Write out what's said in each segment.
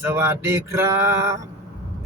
สวัสดีครับ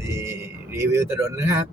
นี่รีวิวถนนนะครับ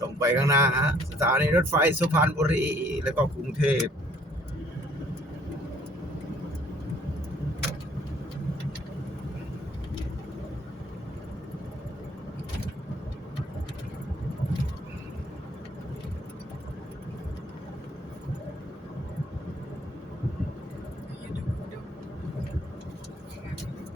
ตรงไปข้างหน้าฮะสถานีรถไฟสุพรรณบุรี แล้วก็กรุงเทพ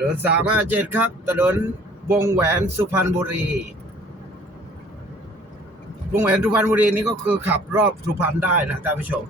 นนสามห้าเจ็ดครับ ถนนวงแหวนสุพรรณบุรี วงแหวนสุพรรณบุรีนี่ก็คือขับรอบสุพรรณได้นะท่านผู้ชม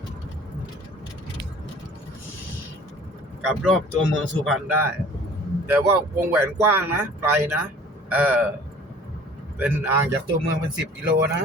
ขับรอบตัวเมืองสุพรรณได้ แต่ว่าวงแหวนกว้างนะไกลนะ เออ เป็นอ่างจากตัวเมืองเป็นสิบกิโลนะ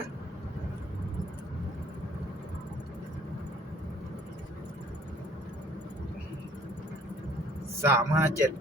สามห้าเจ็ด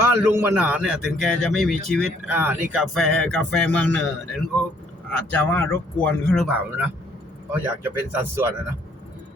บ้านลุงมานานเนี่ย ถึงแกจะไม่มีชีวิต อ่า นี่กาแฟกาแฟเมืองเหนือเดี๋ยวก็อาจจะว่ารบกวนเขาหรือเปล่านะเขาอยากจะเป็นสัดส่วนอะนะ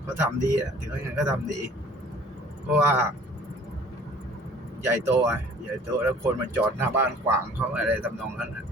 เขาทำดีถึงยังไงก็ทำดี เพราะว่า ใหญ่โตอะใหญ่โตแล้วคนมาจอดหน้าบ้านขวางเขาอะไรทำนองนั้นนะ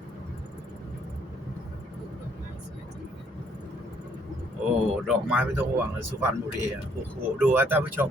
โอ้ ดอกไม้ไม่ต้องห่วงเลยสุพรรณบุรีโอ้โหดูอะท่านผู้ชม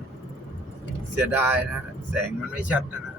เสียดายนะ แสงมันไม่ชัดนะนะ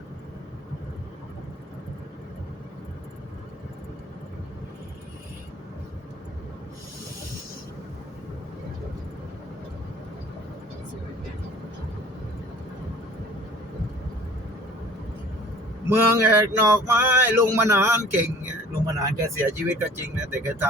เมืองเอกนอกไม้ลุงมานานเก่งลุงมานานแกเสียชีวิตก็จริงนะแต่แกท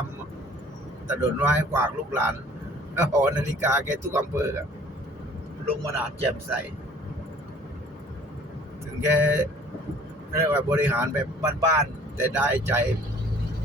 ำถนนไว้กวากลูกหลานหอนาฬิกาแกทุกอำเภอลุงมานานแจ่มใสถึงแกเรียกว่าบริหารแบบบ้านๆแต่ได้ใจ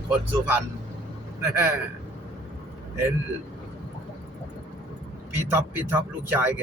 คนสุพรรณเห็นพี่ท็อปพี่ท็อปลูกชายแก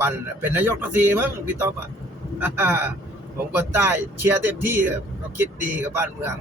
ปั้นเป็นนายกรัฐมนตรีมั้งพี่ท็อปอะ ผมคนใต้เชียร์เต็มที่ก็คิดดีกับบ้านเมือง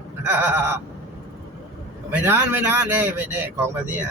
ไม่นานไม่นานแน่ไม่แน่ของแบบนี้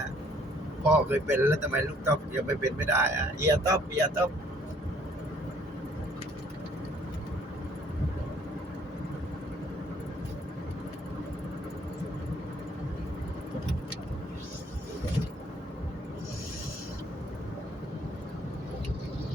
พ่อเคยเป็นแล้วทำไมลูกต้องยังไม่เป็นไม่ได้อะเฮียต๊อบเฮียต๊อบ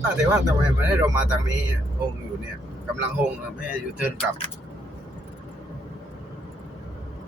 อะแต่ว่าทำไมมันให้เรามาทางนี้อะหงอยู่เนี่ยกำลังหงอะไม่ให้ยูเทิร์นกลับ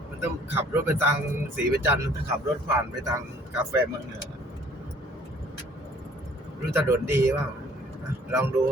มันต้องขับรถไปทางศรีประจันทร์ถ้าขับรถผ่านไปทางกาแฟเมืองเหนือรู้ถนนดีเปล่าอะลองดู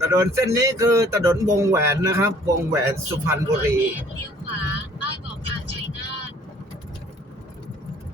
ถนนเส้นนี้คือถนนวงแหวนนะครับ วงแหวนสุพรรณบุรีเลี้ยวขวาป้ายบอกทางชัยนาท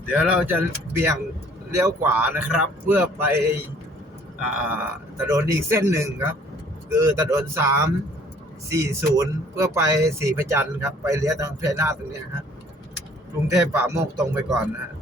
เดี๋ยวเราจะเบี่ยง เลี้ยวขวานะครับ เพื่อไปอ่าถนนอีกเส้นหนึ่งครับ คือถนนสามสี่ศูนย์เพื่อไปศรีประจันทร์ครับ ไปเลี้ยวทางเพนาตรงเนี้ยครับกรุงเทพป่าโมกตรงไปก่อนนะ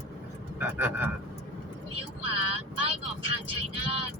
เลี้ยวขวาป้ายบอกทางชัยนาท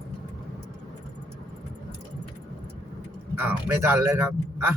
อ้าวไม่ทันเลยครับอะ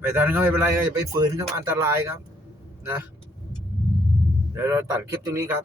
ไม่ทันก็ไม่เป็นไรก็อย่าไปฝืนครับอันตรายครับ นะเดี๋ยวเราตัดคลิปตรงนี้ครับ